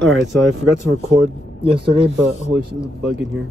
Alright, so I forgot to record yesterday, but holy shit, there's a bug in here.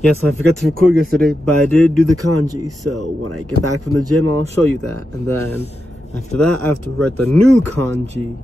Yeah, so I forgot to record yesterday, but I did do the kanji. So when I get back from the gym, I'll show you that. And then after that, I have to write the new kanji.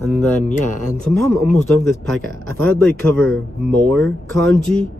And then, yeah, and somehow I'm almost done with this packet. I thought I'd like cover more kanji,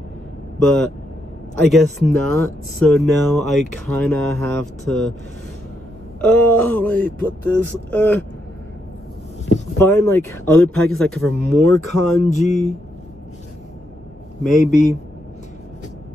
but I guess not. So now I kind of have to, oh, let me put this, uh, find like other packets that cover more kanji, maybe.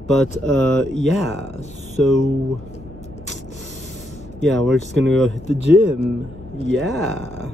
But uh, yeah, so yeah, we're just gonna go hit the gym. Yeah.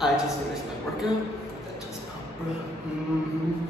I just finished my workout. That just popped, bro. Mm-hmm.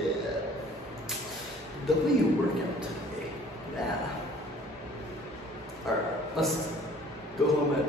Yeah. W workout today. Yeah. Alright, let's go home and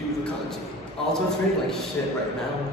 do the kanji. Also, it's like shit right now.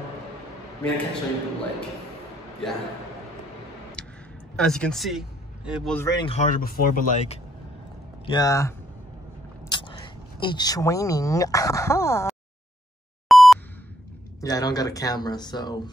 I mean, I can't show you, but like, yeah. As you can see, it was raining harder before, but like, yeah. It's raining. yeah, I don't got a camera, so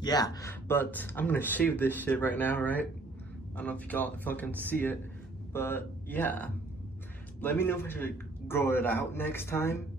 yeah. But I'm gonna shave this shit right now, right? I don't know if you all fucking see it, but yeah. Let me know if I should grow it out next time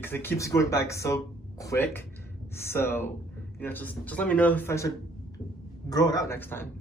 because it keeps going back so quick. So, you know, just just let me know if I should grow it out next time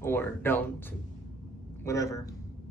or don't. Whatever.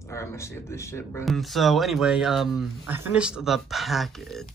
Alright, I'm gonna shave this shit, bro. Mm, So anyway, um, I finished the packet.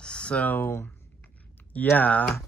So, yeah.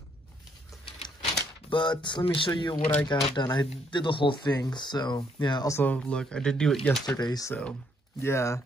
But let me show you what I got done. I did the whole thing, so yeah. Also, look, I did do it yesterday, so yeah.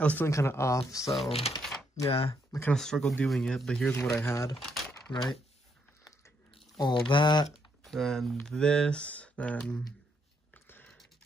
I was feeling kind of off, so yeah. I kind of struggled doing it, but here's what I had, right? All that, then this, then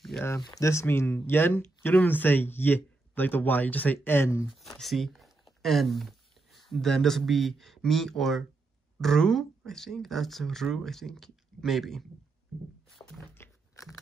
yeah. This mean yen. You don't even say ye like the y. You just say n. You see, n. Then this would be me or ru. I think that's ru. I think maybe.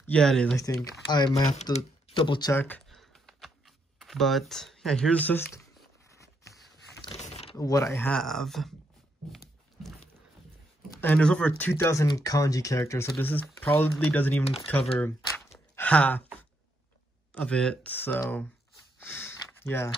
Yeah, it is. I think I might have to double check. But yeah, here's just what I have. And there's over 2,000 kanji characters, so this is probably doesn't even cover half of it, so yeah.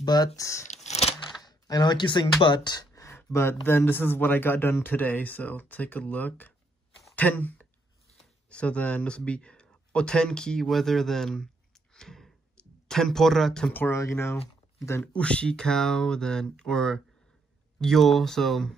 But I know I keep saying but, but then this is what I got done today, so take a look. 10. So then this would be otenki, weather then tempura, tempura, you know, then ushi cow, then, or yo, so,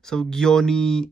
so gyoni,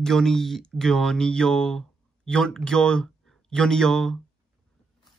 gyoni, gyoni yo, yon, gyo, yoni yo,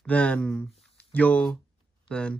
then yo, then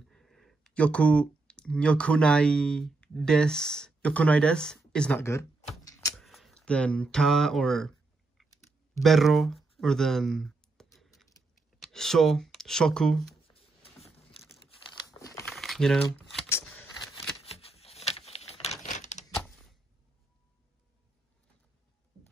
yoku, yokunai des, yokunai des is not good. Then ta or berro, or then sho, shoku, you know.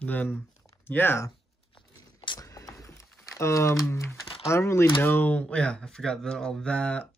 Then, yeah. Um, I don't really know. Oh, yeah, I forgot that all that.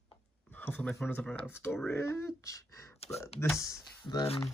Hopefully my phone doesn't run out of storage. But this, then,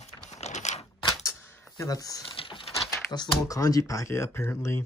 yeah, that's that's the whole kanji packet. Apparently,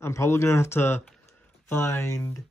I'm probably gonna have to find.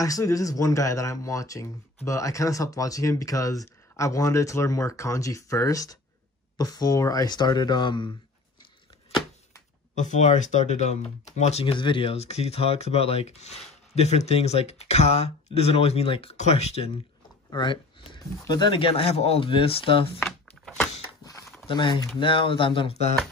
Actually, there's this one guy that I'm watching, but I kind of stopped watching him because I wanted to learn more kanji first before I started um before I started um watching his videos because he talks about like different things like ka doesn't always mean like question, all right. But then again, I have all this stuff. Then I now that I'm done with that,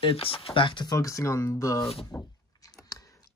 it's back to focusing on the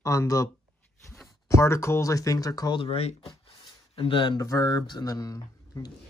on the particles. I think they're called right, and then the verbs, and then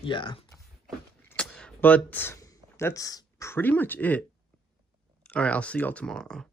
yeah. But that's pretty much it. All right, I'll see y'all tomorrow.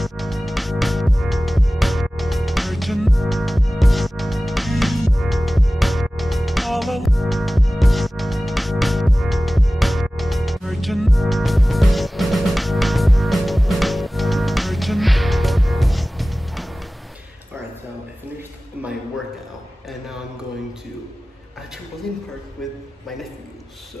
My workout, and now I'm going to a trampoline park with my nephew. So,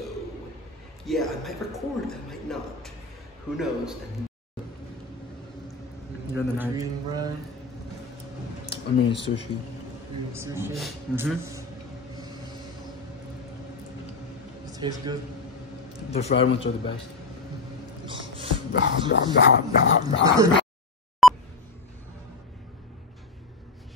yeah, I might record, I might not. Who knows? And You're the what you knife. eating, Brian? I'm eating sushi. You eating sushi? Mm-hmm. It tastes good. The fried ones are the best.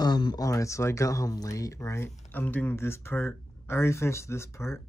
Um, alright, so I got home late, right? I'm doing this part. I already finished this part.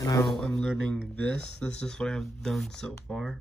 And now I'm learning this. This is what I've done so far.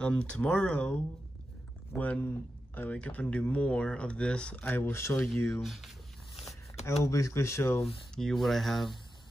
Um, tomorrow, when I wake up and do more of this, I will show you. I will basically show you what I have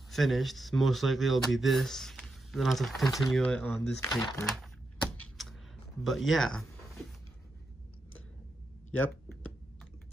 finished. Most likely it'll be this. Then I'll have to continue it on this paper. But yeah. Yep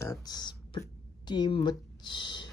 that's pretty much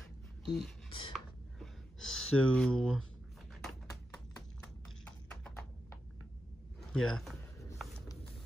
it. So, yeah,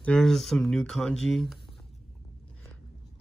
there's some new kanji.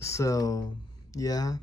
So, yeah.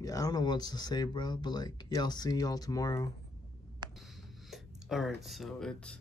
Yeah, I don't know what to say, bro, but like, yeah, I'll see y'all tomorrow. Alright, so it's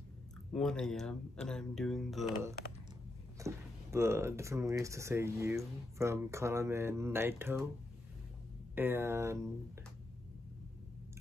1 a.m. and I'm doing the the different ways to say you from Kaname Naito. And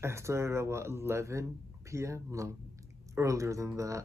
I started at what 11 p.m. No, earlier than that.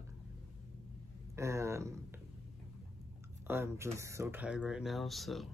And I'm just so tired right now. So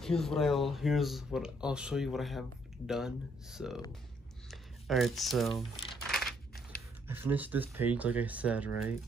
here's what I'll here's what I'll show you what I have done. So all right, so I finished this page like I said, right?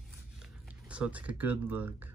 So take a good look.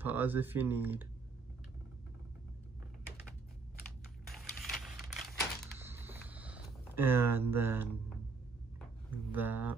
Pause if you need. And then that.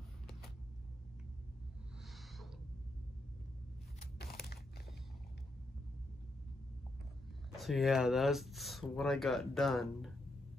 So yeah, that's what I got done.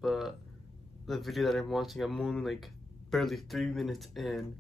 But the video that I'm watching, I'm only like barely three minutes in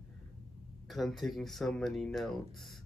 because I'm taking so many notes.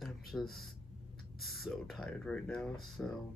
And I'm just so tired right now, so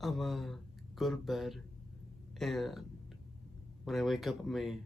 I'm gonna go to bed and when I wake up, I'm gonna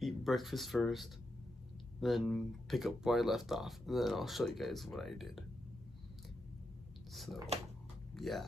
eat breakfast first, then pick up where I left off, and then I'll show you guys what I did. So, yeah.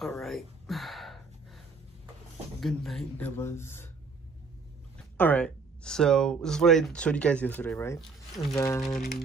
Alright. Good night, Devas. Alright, so this is what I showed you guys yesterday, right? And then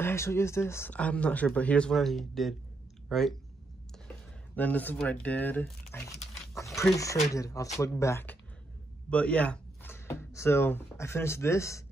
I actually you this? I'm not sure, but here's what I did, right? Then this is what I did. I, I'm pretty sure I did. I'll look back. But yeah, so I finished this.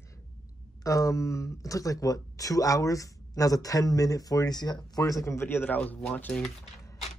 Um, it took like what two hours? And that was a 10 minute 40, 40 second video that I was watching.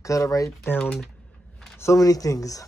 Cause I had to write down so many things.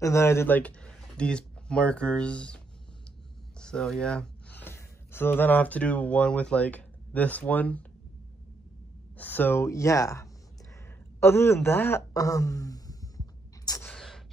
And then I did like these markers. So yeah. So then I'll have to do one with like this one. So yeah. Other than that, um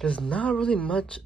there's not really much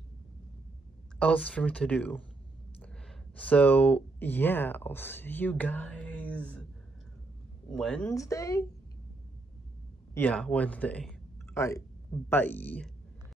else for me to do. So yeah, I'll see you guys Wednesday? Yeah, Wednesday. Alright, bye.